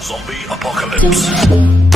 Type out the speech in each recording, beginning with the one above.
Zombie Apocalypse.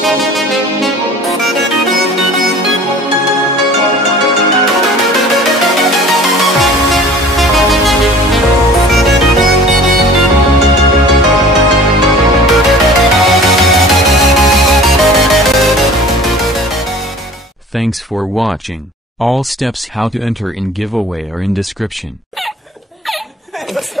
Thanks for watching. All steps how to enter in giveaway are in description.